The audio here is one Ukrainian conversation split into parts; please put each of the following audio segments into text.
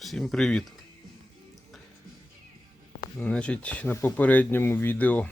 Всім привіт. Значить, на попередньому відео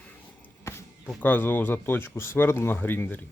показував заточку свердла на гріндері.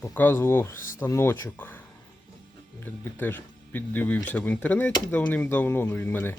Показував станочок. Якби теж піддивився в інтернеті давним-давно, ну він мене,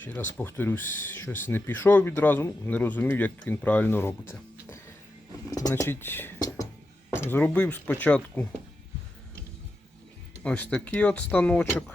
ще раз повторюсь, щось не пішов відразу, ну, не розумів, як він правильно робиться. Значить, зробив спочатку Ось такий от станочок.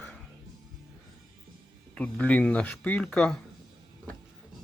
Тут длінна шпилька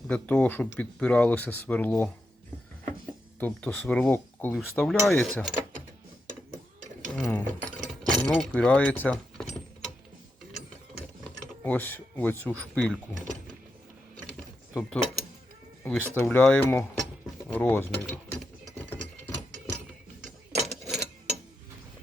для того, щоб підпиралося сверло. Тобто сверло, коли вставляється, воно впирається ось в оцю шпильку. Тобто виставляємо розмір.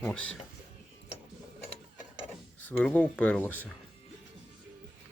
Ось сверло вперлося.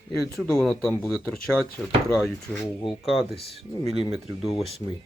І відсюди воно там буде торчати від краю цього уголка десь ну, міліметрів до 8.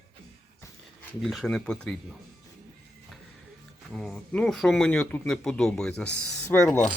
Більше не потрібно. От. Ну, що мені тут не подобається? Сверла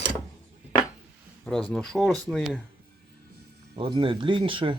разношорстні, одне длінше,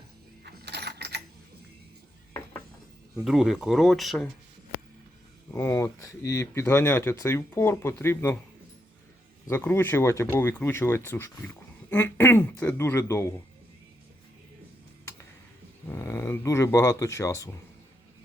друге коротше. От. І підганяти оцей упор потрібно закручувати або викручувати цю шпильку. Це дуже довго. Е, Дуже багато часу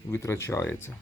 витрачається.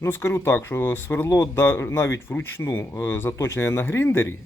Ну, скажу так, що сверло навіть вручну е, заточене на гріндері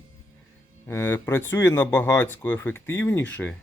е, працює набагато ефективніше,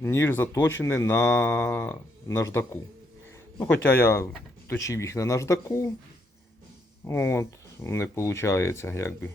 ніж заточене на наждаку. Ну, хоча я точив їх на наждаку, от, не виходить, якби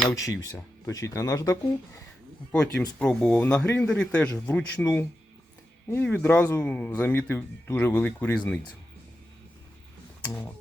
навчився точити на наждаку. Потім спробував на гріндері теж вручну. І відразу замітив дуже велику різницю. От.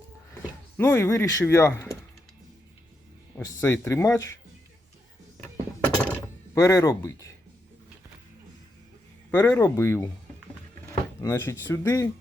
Ну і вирішив я ось цей тримач переробити. Переробив. Значить, сюди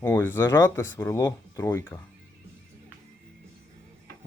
ось зажате сверло тройка.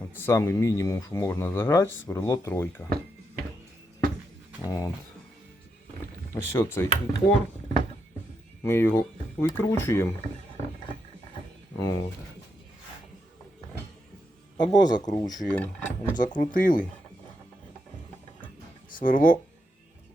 От самий мінімум, що можна заграти, сверло тройка. От. Ось цей упор. Ми його викручуємо. От. Або закручуємо. От закрутили. Сверло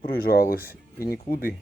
прижалось і нікуди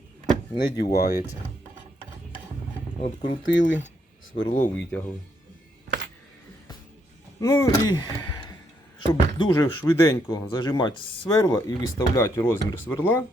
не дівається. От крутили, сверло витягли. Ну і щоб дуже швиденько зажимати сверла і виставляти розмір сверла,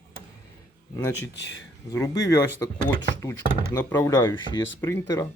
значить, зробив я ось таку от штучку, направляючі з принтера,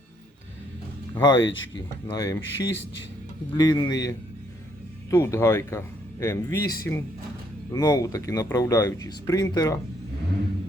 гаєчки на М6 длинні, тут гайка М8, знову таки направляючи з принтера.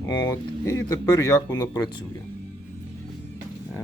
От, і тепер як воно працює.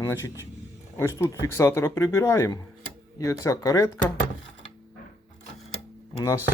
Значить, ось тут фіксатора прибираємо. І оця каретка у нас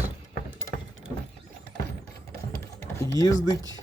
їздить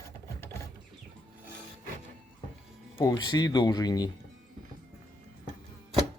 по всій довжині.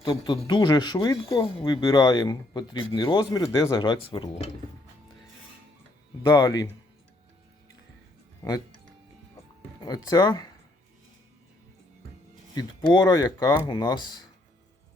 Тобто дуже швидко вибираємо потрібний розмір, де зажати сверло. Далі оця підпора, яка у нас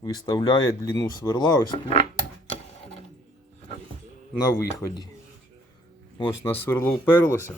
виставляє длину сверла ось тут на виході. Ось на сверло вперлося.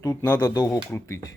Тут треба довго крутити.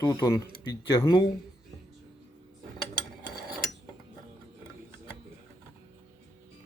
Тут он підтягнув.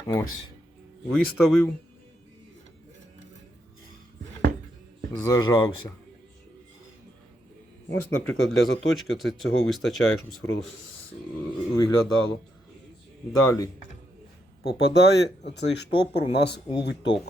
Ось. Виставив. Зажався. Ось, наприклад, для заточки це цього вистачає, щоб сверло виглядало. Далі попадає цей штопор у нас у виток.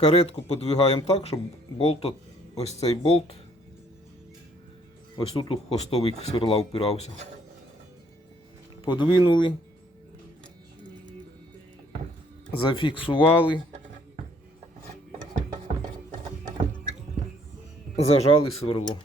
Каретку подвигаємо так, щоб болт, ось цей болт ось тут у хвостовик сверла впирався. Подвинули, зафіксували. Зажали сверло.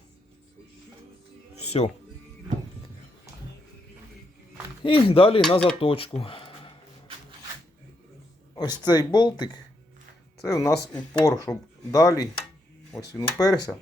Все. І далі на заточку. ось цей болтик, це у нас упор, щоб далі, ось він уперся,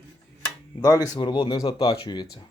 далі сверло не затачується.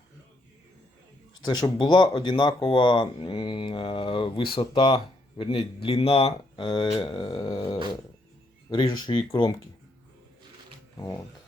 Це щоб була одинакова е, висота, верні, длина е, е, ріжучої кромки. От.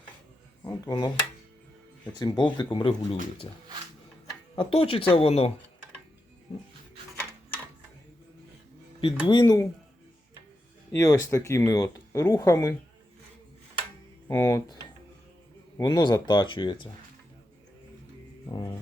От воно цим болтиком регулюється. А точиться воно. Підвинув. І ось такими от рухами. От. Воно затачується. О.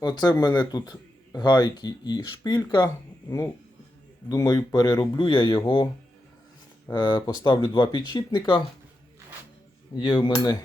Оце в мене тут гайки і шпилька. Ну, думаю, перероблю я його. Е, поставлю два підшипника. Є в мене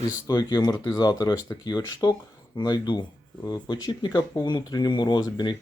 із стойки амортизатора ось такий от шток. Найду е, по внутрішньому розмірі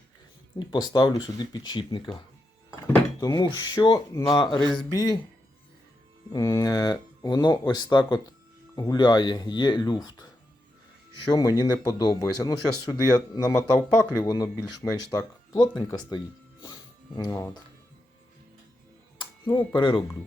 і поставлю сюди підшипника. Тому що на резьбі е, воно ось так от гуляє, є люфт. Що мені не подобається. Ну, зараз сюди я намотав паклі, воно більш-менш так плотненько стоїть. От. Ну, перероблю.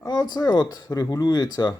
А це от регулюється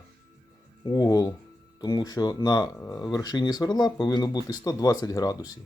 угол, тому що на е, вершині сверла повинно бути 120 градусів.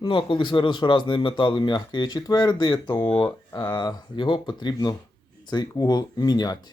Ну, а коли сверлиш різні метали м'які чи тверді, то е, його потрібно цей угол міняти.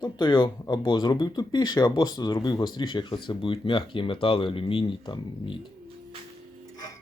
Тобто його або зробив тупіше, або зробив гостріше, якщо це будуть м'які метали, алюміній, там, мідь.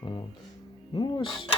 От. Ну ось.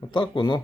Отак воно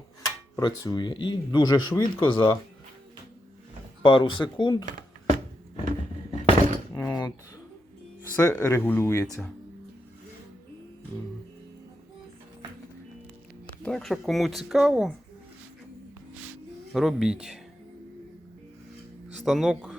працює. І дуже швидко за пару секунд. От, все регулюється. Так що, кому цікаво, робіть. Станок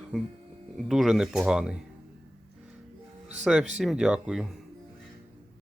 дуже непоганий. Все, всім дякую.